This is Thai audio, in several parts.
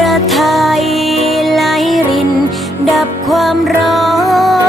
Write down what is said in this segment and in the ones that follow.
ระทัยไหลริน ดับความร้อ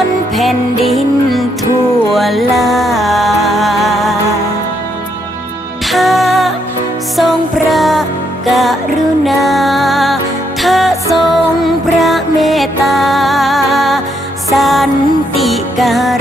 นแผ่นดินทั่วลาถ้าทรงพระกรุณา ถ้าทรงพระเมตตา สันติกา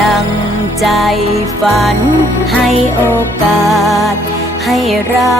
ดังใจฝัน ให้โอกาส ให้เรา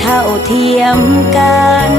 เท่าเทียมกัน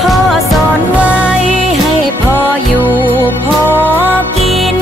พ่อสอนไว้ให้พ่ออยู่พอกิน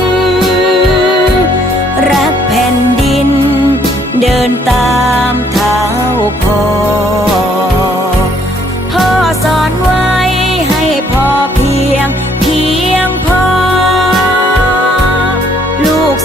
รักแผ่นดิน เดินตามเท้าพ่อ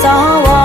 ลู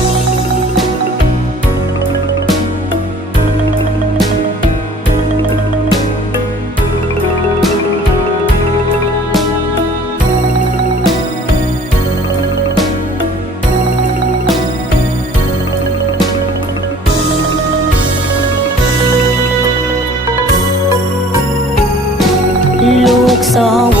สว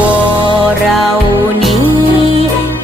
เรานี้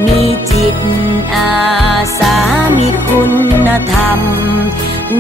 มีจิตอาสามีคุณธรรม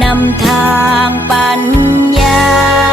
นำทางปัญญา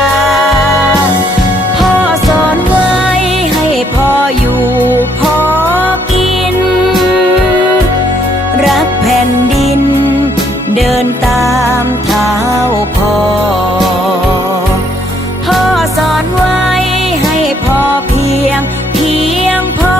ยงเพียงพอ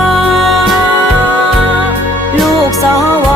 ลูกสว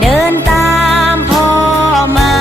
เดินตามพ่อมา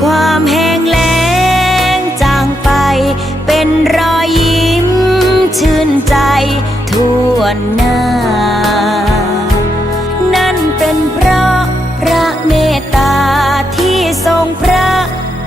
ความแห้งแล้งจางไป เป็นรอยยิ้มชื่นใจทั่วหน้า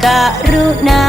กรุณา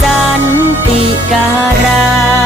สันติการา